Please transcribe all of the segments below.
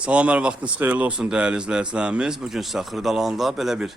Salam, hər vaxtınız xeyirli olsun dəyərli izləyicilərimiz. Bu gün sizə Xırdalanda belə bir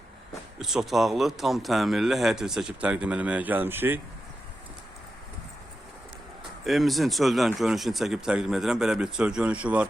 3 otaqlı, tam təmirli həyət evi çəkib təqdim etməyə gəlmişik. Evimizin çöldən görünüşünü çəkib təqdim edirəm. Belə bir çöl görünüşü var.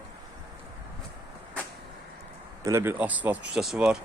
Belə bir asfalt küçəsi var.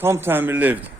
Tam təmirli evdir.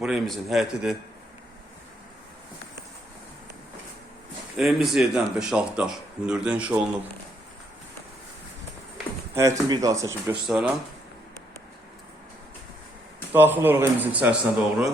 Bu evimizin həyətidir. Evimiz yerdən 5-6 daş hündürdə inşa olunub. Həyətini bir daha çəkib göstərirəm. Daxil olaraq evimizin içərisinə doğru.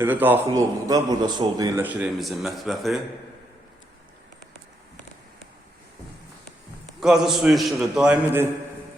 Evə daxil olduqda burada solda yerləşir evimizin mətbəxi. Qazı suyu işığı daimidir.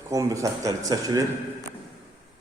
Kombi xəttləri çəkilir.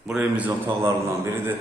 Bura evimizin otaqlarından biridir.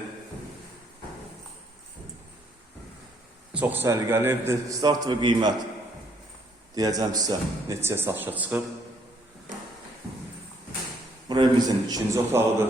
Çox səliqəli evdir. Start və qiymət deyəcəm sizə neçəyə satışa çıxıb. Bura evimizin ikinci otağıdır.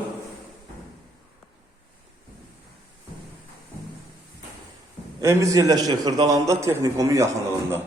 Evimiz yerləşir Xırdalanda texnikumun yaxınlığında.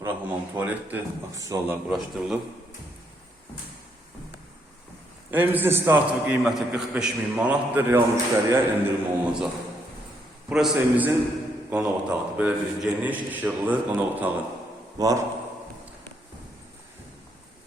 Bura hamam tualetdir, aksesuarlar quraşdırılıb. Evimizin start qiyməti 45 min manatdır, real müştəriyə endirim olunacaq. Burası evimizin qonaq otağıdır. Belə bir geniş, işıqlı qonaq otağı var.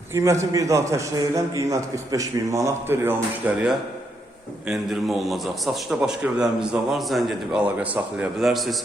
Qiyməti bir daha təşkil edirəm. Qiymət 45 min manatdır. Real müştəriyə endirmə olunacaq. Satışda başqa evlərimiz də var. Zəng edib əlaqə saxlaya bilərsiniz.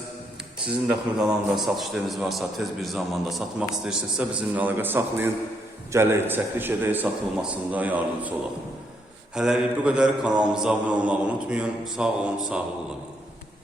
Sizin də Xırdalanda satışlarınız varsa, tez bir zamanda satmaq istəyirsinizsə bizimlə əlaqə saxlayın. Gələk, çəkiliş edək, satılmasında yardımcı olaq. Hələlik bu qədər. Kanalımıza abunə olmağı unutmayın. Sağ olun, sağlıqla.